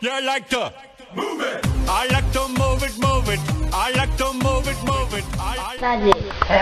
You like to move it. I like to move it, move it. I like to move it, move it. I, I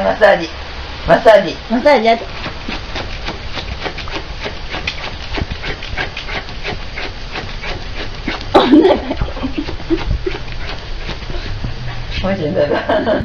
マッサージはい、マッサージ。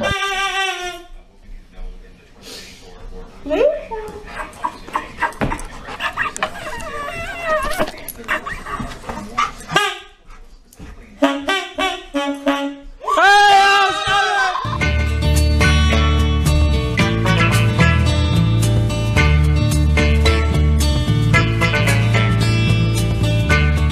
マ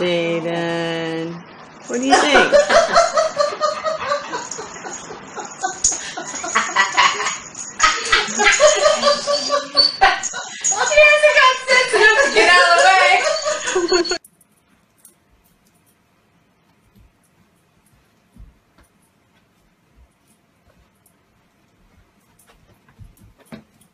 Jaden, what do you think?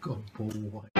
Good boy.